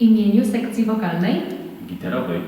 imieniu sekcji wokalnej Gitarowej.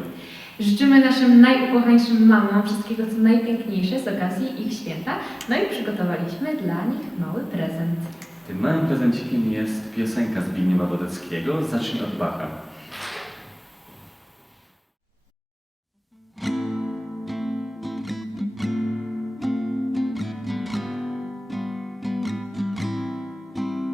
życzymy naszym najukochańszym mamom wszystkiego co najpiękniejsze z okazji ich święta. No i przygotowaliśmy dla nich mały prezent. Tym małym prezencikiem jest piosenka Zbigniewa Wodeckiego Zacznij od Bacha.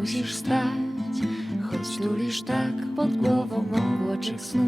Musisz stać, choć tulisz tak pod głową obłoczek snu.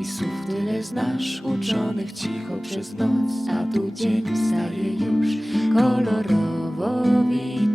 I słów tyle znasz, uczonych cicho przez noc, a tu dzień staje już kolorowo witaj.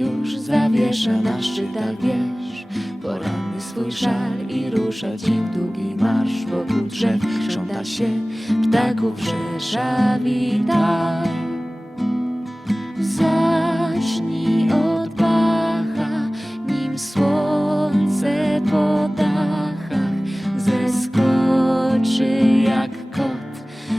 Już zawiesza na szczytach wież. Poranny swój szal i rusza dzień długi marsz wokół drzew. Krząta się ptaków rzesza, witaj.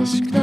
Ktoś, kto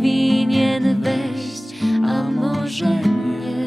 winien wejść, a może nie.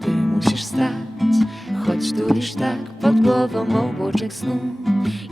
Ty musisz stać, choć tulisz tak pod głową obłoczek snu.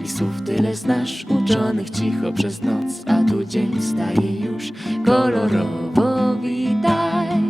I słów tyle znasz, uczonych cicho przez noc, a tu dzień staje już kolorowo witaj.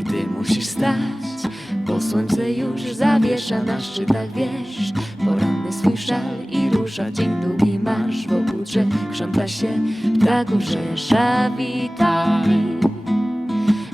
Gdy musisz stać, bo słońce już zawiesza na szczytach wież. Poranny swój szal burza, dzień długi marsz wokół drzew, krząta się ptaków rzesza, witaj.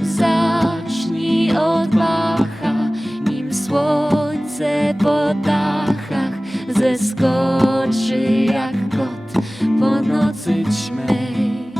Zacznij od bacha, nim słońce po dachach zeskoczy jak kot po nocy ćmej.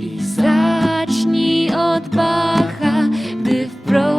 I zacznij od bacha, gdy wprost